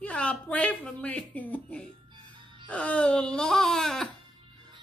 Y'all pray for me. oh, Lord.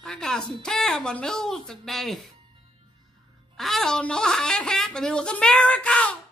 I got some terrible news today. I don't know how it happened. It was a miracle.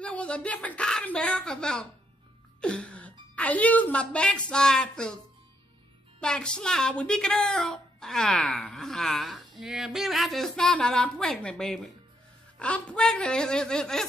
It was a different kind of miracle, though. I used my backside to backslide with Deacon Earl. Ah, ah, yeah, baby, I just found out I'm pregnant, baby. I'm pregnant. It, it, it, it's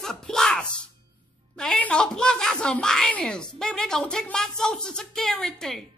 That's a minus. Baby, they gonna take my social security.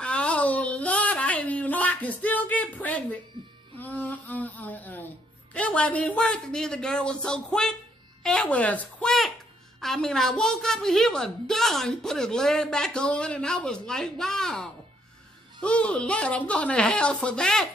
Oh, Lord, I didn't even know I can still get pregnant. Mm-mm-mm-mm. It wasn't even worth it either, girl. Was so quick. It was quick. I mean, I woke up and he was done. He put his leg back on, and I was like, wow. Oh, Lord, I'm going to hell for that.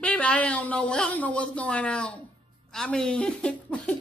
Baby, I don't know. I don't know what's going on. I mean,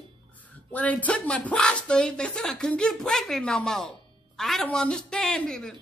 when they took my prostate, they said I couldn't get pregnant no more. I don't understand it.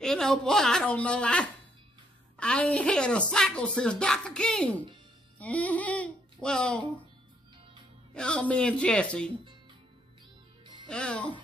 You know, boy, I don't know. I I ain't had a cycle since Dr. King. Mm-hmm. Well, you know, me and Jesse. Well,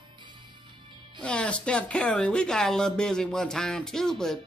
uh, Steph Curry, we got a little busy one time too, but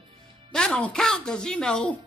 that don't count because, you know,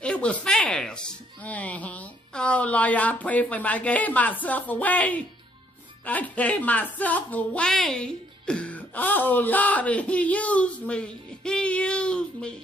it was fast. Mm-hmm. Oh, Lord, y'all pray for me. I gave myself away. I gave myself away. Oh, Lord, he used me. He used me.